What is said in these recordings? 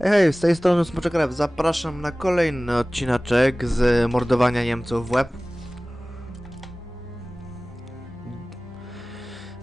Hej, z tej strony Smoczek Rew. Zapraszam na kolejny odcineczek z mordowania Niemców w łeb.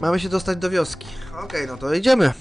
Mamy się dostać do wioski. Okej, no to idziemy.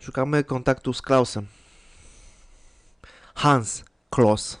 Szukamy kontaktu z Klausem. Hans Klaus.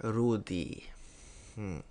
Rudy. Hmm.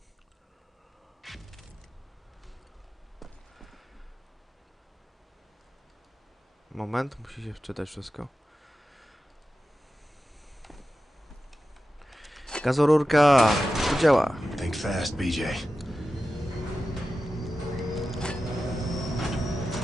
Moment, musi się wczytać wszystko. Gazorurka, to działa. Think fast, BJ.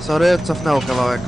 Sorry, cofnęło kawałek.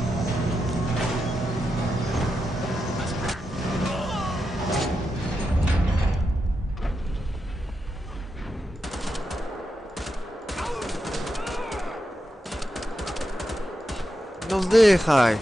Zdychaj.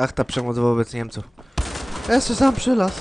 Ach, ta przemoc wobec Niemców. Jeszcze sam przylas.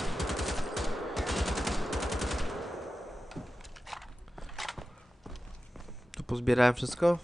Tu pozbierałem wszystko.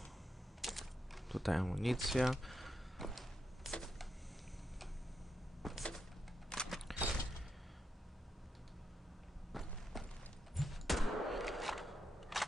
Tutaj amunicja.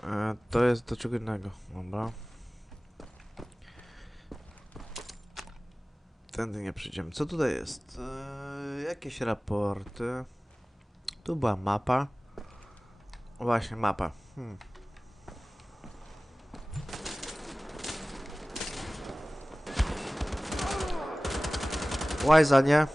E, to jest do czego innego. Dobra. Tędy nie przyjdziemy. Co tutaj jest? E, jakieś raporty. Tu była mapa. Właśnie, mapa. Hmm. Łajza, nie?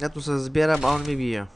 Ja tu sobie zbieram, a on mi bije.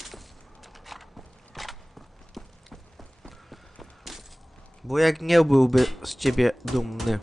Bo jak nie byłby z ciebie dumny.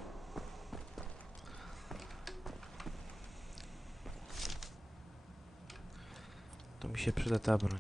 Się przyda ta broń.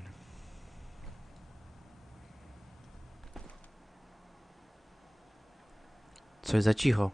Za cicho.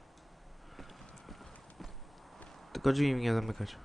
Tylko drzwi mi nie zamykać.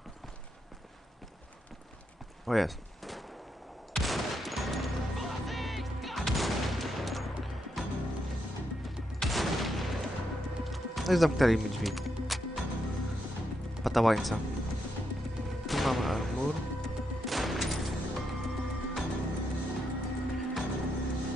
O jest. No i zamknęli mi drzwi. Patałańca.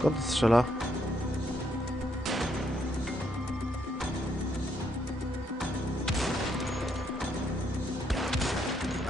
Kod strzela.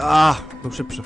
A, był szybszy.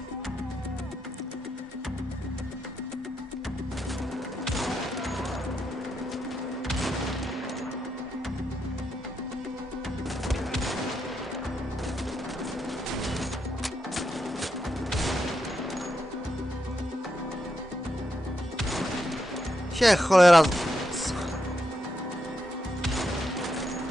Się cholera...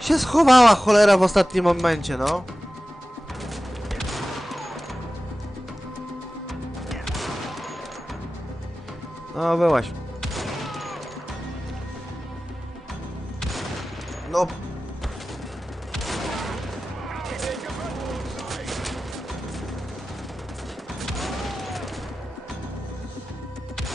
Się schowała cholera w ostatnim momencie, no. No, byłaś.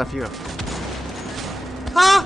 Trafiłem. Ha!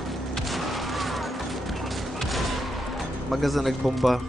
Magazynek bomba.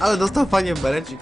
Ale dostał fajnie berecik.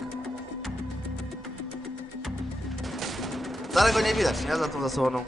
Wcale go nie widać, nie? Za tą zasłoną.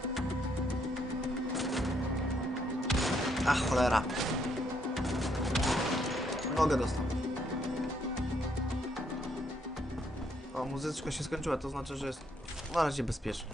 Ach, cholera. Nogę dostał. O, muzyczka się skończyła, to znaczy, że jest na razie bezpiecznie.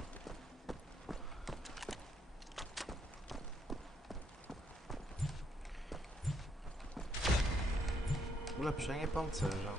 Ulepszenie pancerza.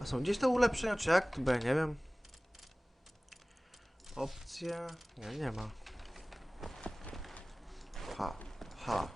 A są gdzieś te ulepszenia, czy jak? Ja nie wiem. Opcje... Nie, nie ma. Ha, ha.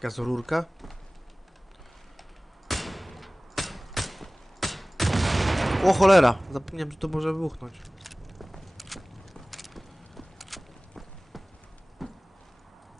Gazorurka. O cholera! Zapomniałem, że to może wybuchnąć.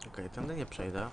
Okej, okay, tędy nie przejdę.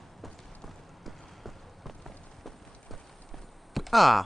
A!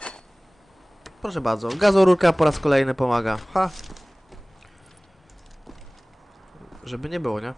Proszę bardzo, gazorurka po raz kolejny pomaga. Ha! Żeby nie było, nie?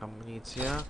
Amunicja.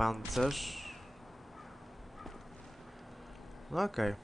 Pancerz. No okej.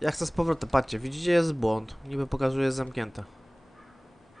Ja chcę z powrotem, patrzcie, widzicie, jest błąd. Niby pokazuje jest zamknięte.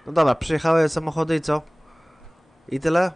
No dobra, przyjechały samochody i co? I tyle?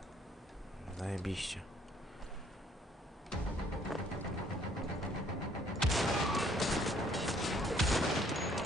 Zajebiście.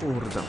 Kurde.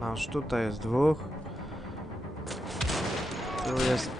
Masz, tutaj jest dwóch. Tu jest...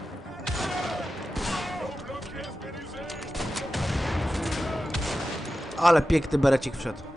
Ale piękny berecik wszedł.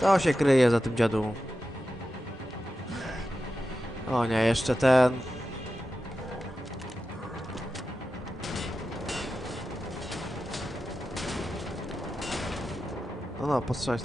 To się kryje za tym dziadu. O nie, jeszcze ten. No no, postrzelać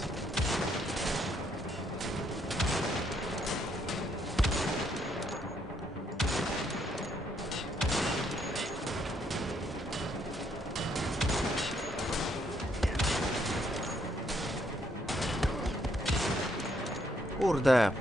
Kurde.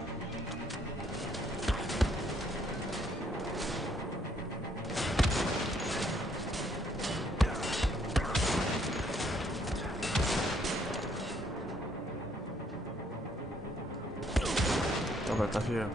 Dobra, trafiłem.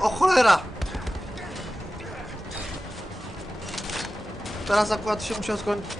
O cholera! Teraz akurat się musiał skończyć.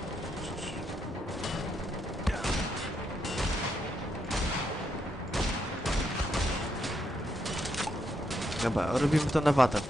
Dobra, robimy to na watę.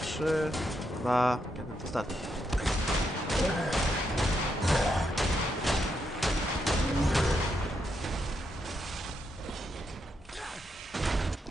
3, 2, 1, ostatni.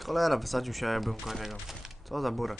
Cholera, wysadził się, jakbym koło niego. Co za burek.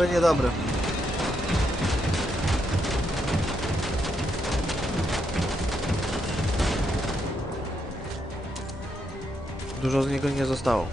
Złe niedobre. Dużo z niego nie zostało.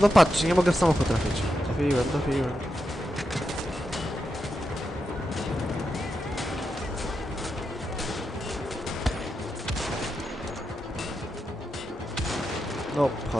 No patrzcie, nie mogę w samochód trafić. Trafiłem, trafiłem.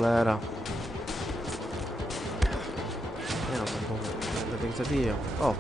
Cholera. Nie no, bomby. Będę ich zabijał. O!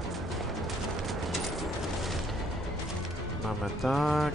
Mamy tak.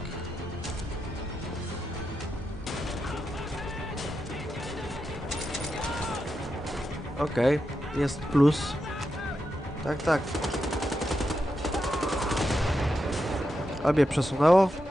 Okej, jest plus. Tak, tak. Obie przesunęło.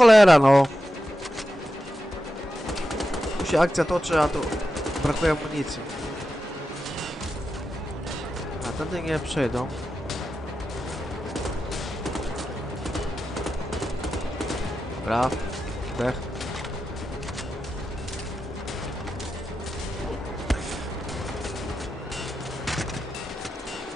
Cholera no. Tu się akcja toczy, a tu brakuje amunicji. A tędy nie przejdą. Dobra. Dech.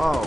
Wow.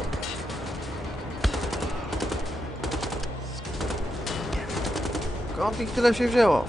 Skąd ich tyle się wzięło?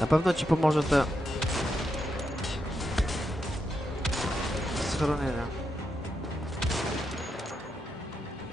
Na pewno ci pomoże te... Schronienia.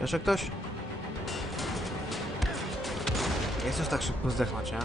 Jeszcze ktoś? Chcesz tak szybko zdechnąć, nie?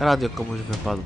Radio komuś wypadło.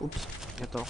Ups, nie to.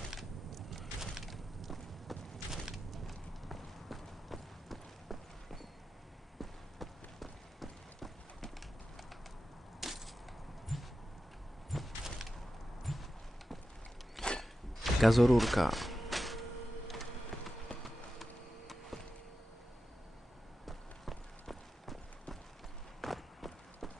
Gazorurka.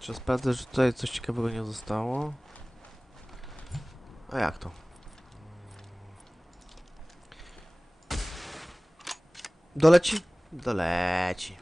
Czy sprawdzę, że tutaj coś ciekawego nie zostało? A jak to? Doleci? Doleci.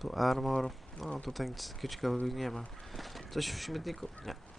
Tu armor. No tutaj nic takiego ciekawego nie ma. Coś w śmietniku? Nie.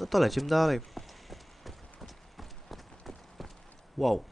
No to lecimy dalej. Wow.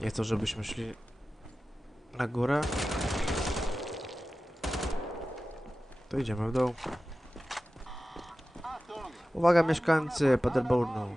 Nie chcę, żebyśmy szli na górę. To idziemy w dół. Uwaga mieszkańcy Paderbornu.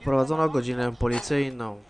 Wprowadzono godzinę policyjną.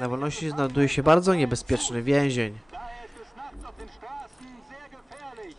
Na wolności znajduje się bardzo niebezpieczny więzień.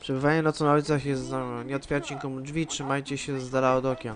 Przebywanie nocą na ulicach jest za... Nie otwierajcie nikomu drzwi, trzymajcie się z dala od okien.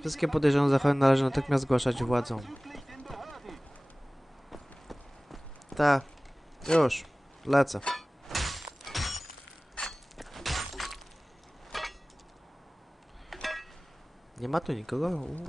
Wszystkie podejrzane zachowania należy natychmiast zgłaszać władzom. Tak. Już. Lecę. Nie ma tu nikogo? Uuu.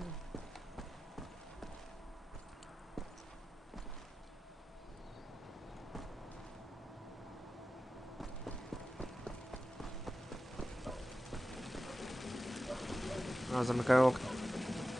A, zamykają okno.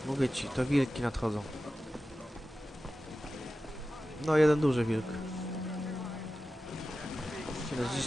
Mówię ci, to wilki nadchodzą. No, jeden duży wilk.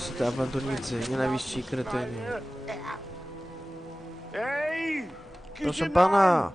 Ci te awanturnicy, nienawiści i kretyni. Proszę pana,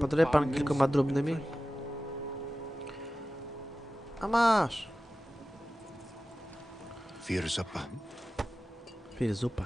podaje pan kilkoma drobnymi? A masz. Vierzupa. Chwil, zupa.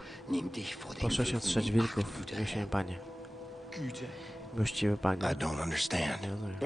Proszę się in wilków, Herr. panie. Güte. Miłościwy panie. Nie rozumiem.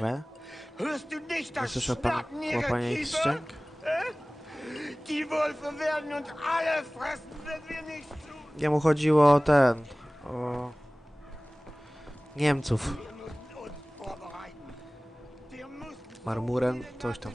We? Nie słyszał pan łapania ich szczęk? Tun. Jemu chodziło o ten... o... Niemców. Viele coś tam.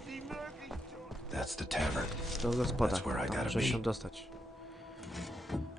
To gospoda. Tam be. się dostać.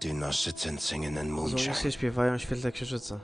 Dynositzen singing and moonshine. Żołnierze śpiewają świetle księżyca.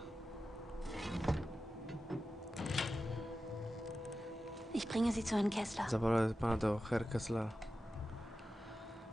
Ich bringe Sie zu Herrn Kessler. Zabrałem pana do Herkesla.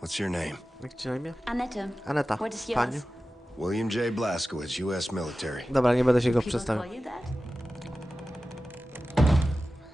What's your name? Jak ci na imię? Annette. Aneta. What is Pani? yours? William J. Blaskowitz, U.S. military. Dobra, nie będę się go przedstawiał.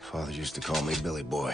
Father used to call me Billy Boy.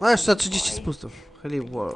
No jeszcze 30 spustów. Boy. Billy Boy.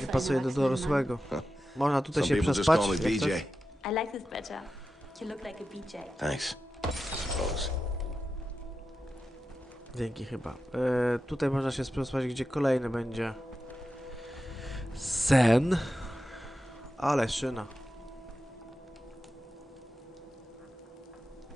Nie pasuje do dorosłego. Można tutaj się przespać. jak BJ. chcesz. Mann. I like this better. You look like a BJ. Thanks. Suppose. Dzięki chyba. E, tutaj można się przespać, gdzie kolejny będzie. Sen. Ale szyna.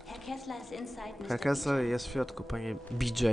Herr Kessler is inside, Mr. Herkesel jest w środku, panie BJ.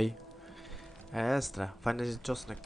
Estra, fajny czosnek.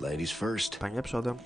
Ladies first. Panie przodem.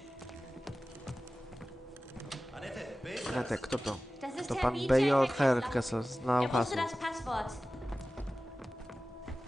Anete, kto to? Das ist To Herr pan BJ, BJ Herr Kessler. Herkesel, znał Er wusste hasło. das Passwort.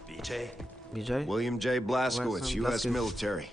BJ? BJ? William J. Blaskowitz, Wilson U.S. Blaskowitz. military.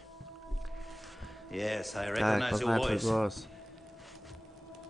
Yes, I Tak, recognize your poznałem twój voice. głos.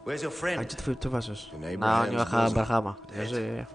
Where's your A friend? gdzie twój towarzysz? In Na Abraham's anioła bosom. Abrahama. Nie żyje.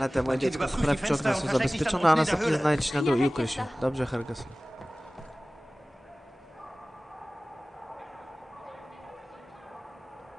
Lata moje dziecko, sprawdź czy okna są zabezpieczone, no a następnie znajdź na dół i ukryj się. Dobrze, Hergeson.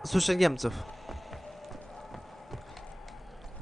Słyszę Niemców.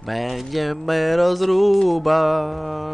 Będziemy rozruba,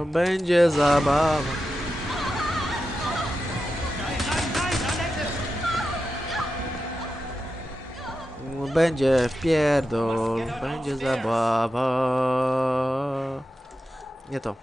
będzie zabawa. Będzie wpierdol, będzie zabawa. Nie to.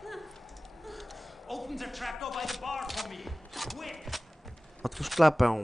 Otwórz klapę.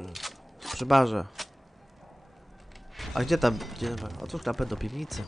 Przy barze. A gdzie tam? Gdzie, otwórz klapę do piwnicy.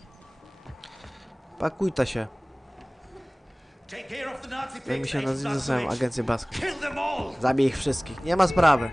Pakuj ta się. Zajmij się nazwiskiem agencję all! Zabij ich wszystkich. Nie ma sprawy.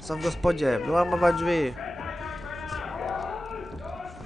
Są w gospodzie. Wyłamować drzwi. Jawol, jawol. this door. Jeśli alkohol. Don't Zamknij open it klapę, nie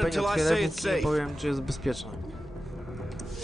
until I otwieraj, say póki it's nie safe. powiem, czy jest bezpieczne.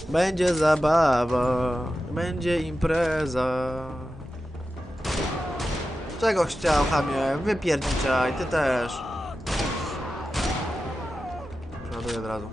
Będzie zabawa. Będzie impreza. Czego chciał, chamie? Wypierdziczaj, ty też. Przeładuję od razu.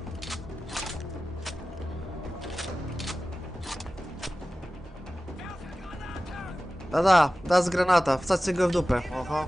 Da, da, da z granata, wsadźcie go w dupę. Oho.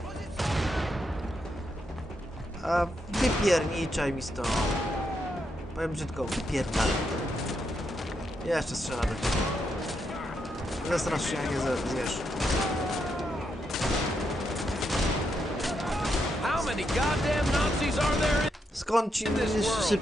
A wypierniczaj mi stąd. Powiem brzydko, wypierdalaj. Jeszcze strzela do ciebie. Zestrasz się, a nie zjesz. Skąd ci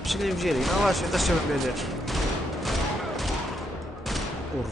przy nim wzięli? No właśnie, też chciałbym wiedzieć. Kurwa,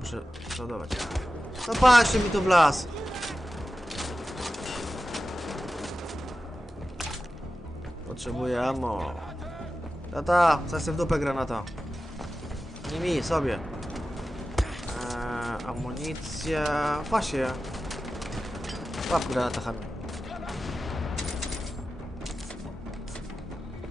muszę przodować. No patrzcie mi tu w las. Potrzebuję ammo. Tata, zasy w dupę granata. Nie mi, sobie. Eee, amunicja... Właśnie. Łap granata, chamie.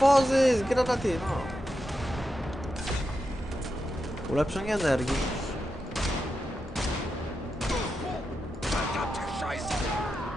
Pozy, granaty, no. Ulepszenie energii.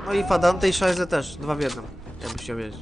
No i Fadante i Szajze też, dwa w jednym, jakbyś chciał wiedzieć.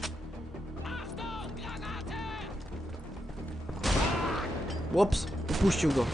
Łops, upuścił go.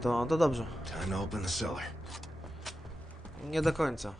To, to dobrze. Time to open the cellar. Nie do końca.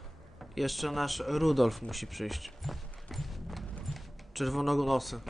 Jeszcze nasz Rudolf musi przyjść. Czerwononosy.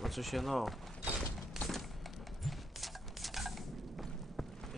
Znaczy się no.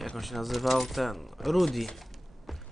Jak on się nazywał? Ten. Rudy.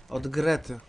Od Grety.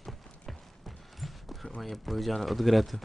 Chyba nie powiedziane, od Grety.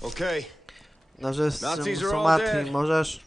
Okay, No, że z Nazis są martwi, możesz...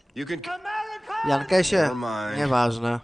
Jankesie? Nieważne.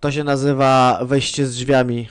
To się nazywa wejście z drzwiami.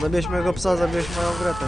Zabiłeś mojego psa, zabiłeś moją Gretę.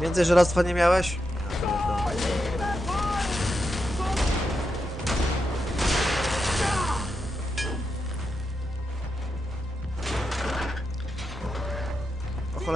Więcej żerastwa nie miałeś?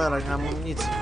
O cholera, nie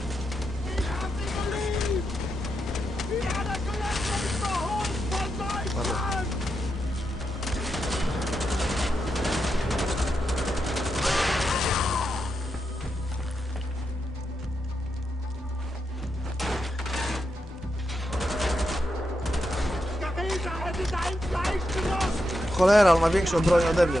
Cholera, on ma większą broń ode mnie.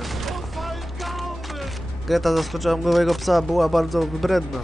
Greta zaskoczyła mojego psa, była bardzo wybredna.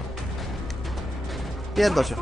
Pierdol się.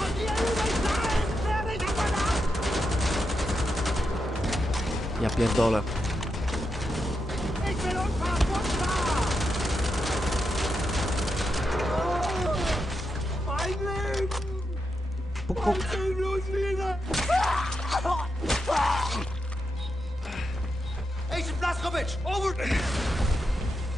Ja pierdolę.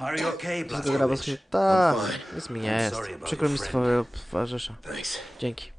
Are you okay, bez... Tak, nic mi nie jest. Przykro mi swojego towarzysza. Dzięki.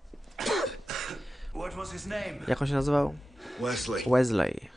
Jak on się nazywał? Wesley. Wesley.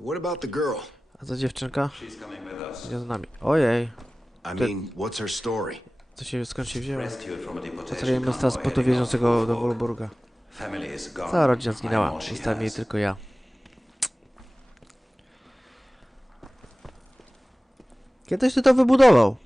What about the girl? A co dziewczynka? Idzie z nami. Ojej. I mean, what's her story? Co się, skąd się wzięło? Rescued from a deportation Potrzebujemy camp teraz by po to heading off wierzącego to do. Wolburga. Cała rodzina zginęła. Zostawił jej tylko ja. Kiedyś ty to wybudował.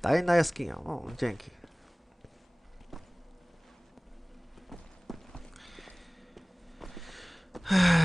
Tajna jaskinia. O, dzięki.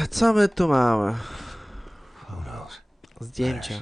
Co my tu mamy? Zdjęcia.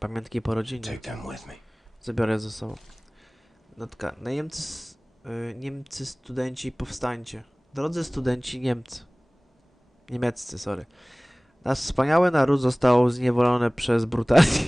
Pamiątki po rodzinie. Zabiorę ze sobą. Notka. Na Niemcy, y, Niemcy studenci powstańcie. Drodzy studenci Niemcy. Niemieccy, sorry. Nasz wspaniały naród został zniewolony przez brutalizm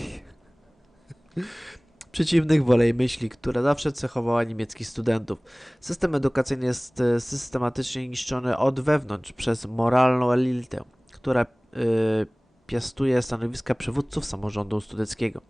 przeciwnych wolej myśli, która zawsze cechowała niemieckich studentów. System edukacyjny jest e, systematycznie niszczony od wewnątrz przez moralną elitę, która y, piastuje stanowiska przywódców samorządu studenckiego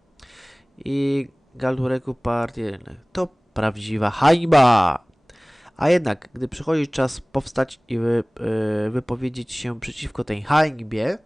i galdureku partyjnych. To prawdziwa hańba! A jednak, gdy przychodzi czas powstać i wy, y, wypowiedzieć się przeciwko tej hańbie,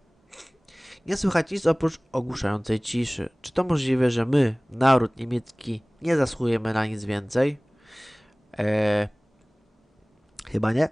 nie słychać nic oprócz ogłuszającej ciszy. Czy to możliwe, że my, naród niemiecki, nie zasługujemy na nic więcej? Eee, chyba nie.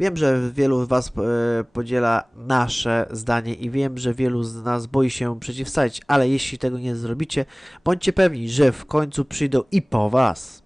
Wiem, że wielu z Was e, podziela nasze zdanie i wiem, że wielu z nas boi się przeciwstawić, ale jeśli tego nie zrobicie, bądźcie pewni, że w końcu przyjdą i po Was.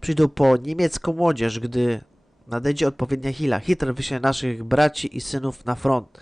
Przyjdą po niemiecką młodzież, gdy nadejdzie odpowiednia chwila. Hitler wyśle naszych braci i synów na front.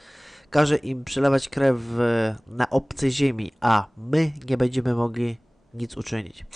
Każe im przelewać krew e, na obcej ziemi, a my nie będziemy mogli nic uczynić.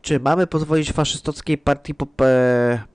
Czy mamy pozwolić faszystowskiej partii pop... E,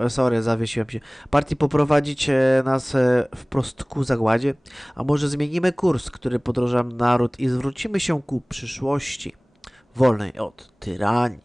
E, Sorry, zawiesiłem się. Partii poprowadzić nas e, wprost ku zagładzie? A może zmienimy kurs, który podąża naród i zwrócimy się ku przyszłości, wolnej od tyranii?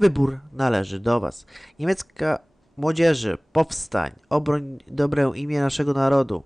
Wybór należy do Was. Niemiecka młodzieży, powstań, obroń dobre imię naszego narodu.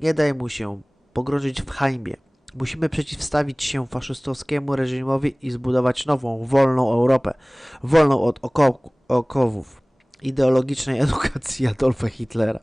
Nie daj mu się pogrążyć w hańbie. Musimy przeciwstawić się faszystowskiemu reżimowi i zbudować nową, wolną Europę. Wolną od oko- okowów ideologicznej edukacji Adolfa Hitlera.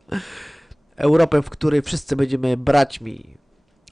Europę, w której wszyscy będziemy braćmi.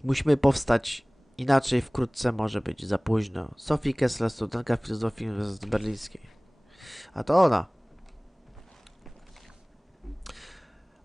Musimy powstać, inaczej wkrótce może być za późno. Sophie Kessler, studentka filozofii z berlińskiej. A to ona.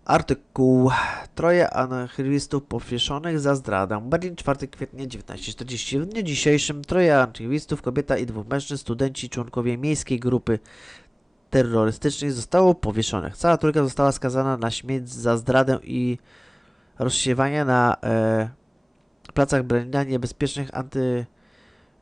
Artykuł. Troje anarchistów powieszonych za zdradę. Berlin, 4 kwietnia 1940. W dniu dzisiejszym troje anarchistów, kobieta i dwóch mężczyzn, studenci, członkowie miejskiej grupy terrorystycznych zostało powieszonych. Cała trójka została skazana na śmierć za zdradę i rozsiewanie na e, placach Berlina niebezpiecznych anty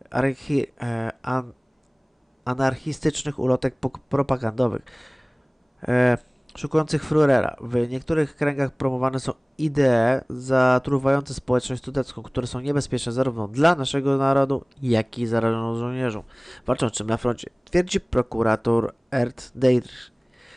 archi, e, an, anarchistycznych ulotek propagandowych e, szukujących Führera. W niektórych kręgach promowane są idee zatruwające społeczność studencką, które są niebezpieczne zarówno dla naszego narodu, jak i zarażoną żołnierzom walczącym na froncie, twierdzi prokurator Ert Deidrich,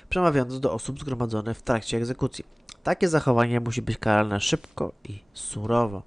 przemawiając do osób zgromadzonych w trakcie egzekucji. Takie zachowanie musi być karane szybko i surowo.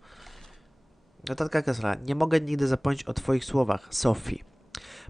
Notatka Kessler. Nie mogę nigdy zapomnieć o Twoich słowach, Sophie.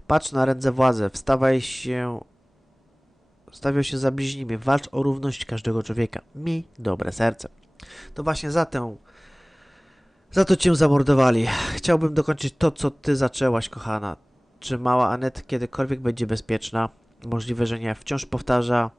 Patrz na ręce władzy, wstawaj się... Stawiał się za bliźnimi, walcz o równość każdego człowieka. Miej dobre serce. To właśnie za tę... Za to cię zamordowali. Chciałbym dokończyć to, co ty zaczęłaś, kochana. Czy mała Anet kiedykolwiek będzie bezpieczna? Możliwe, że nie. Wciąż powtarza,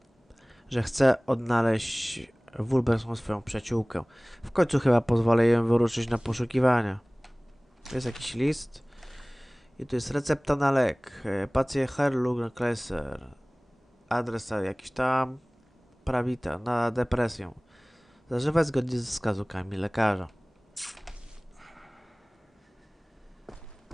że chce odnaleźć Wulberson swoją przyjaciółkę. W końcu chyba pozwolę jej wyruszyć na poszukiwania. Tu jest jakiś list. I tu jest recepta na lek. E, Pacjent Herlug Klesser. Adres jakiś tam. Prawita na depresję. Zażywać zgodnie ze wskazówkami lekarza.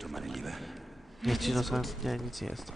Du, meine Liebe. Niech ci no Nie, nic nie jest.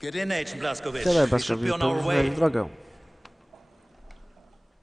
Get in. Tyle poruszyłem way. drogę.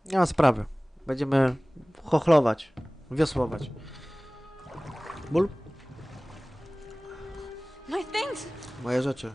Nie ma sprawy. Będziemy chochlować, wiosłować. Ból? My things! Moje rzeczy.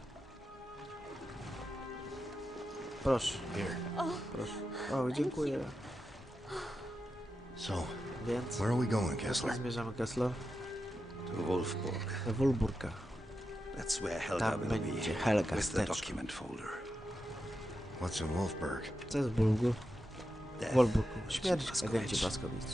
Proszę, Here. proszę. O, dziękuję. So, Więc, where are we going, Kessler? zmierzamy, Kessler? To Wolfburg. Do Wolburga. That's where Helga Tam will będzie be. Helga With the document folder. What's in Wolfburg? Co jest w Bulgu? W Wolburgu. Śmierć Blaskowicz. Blaskowic.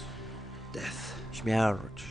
Death. Śmierć.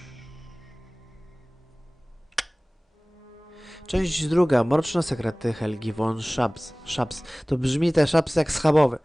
Część druga. Mroczne sekrety Helgi von Schabs. Schabs. To brzmi te Schabs jak schabowy.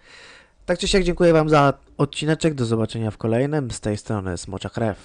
Tak czy siak dziękuję wam za odcineczek. Do zobaczenia w kolejnym. Z tej strony Smocza Krew.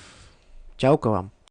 Ciałko wam.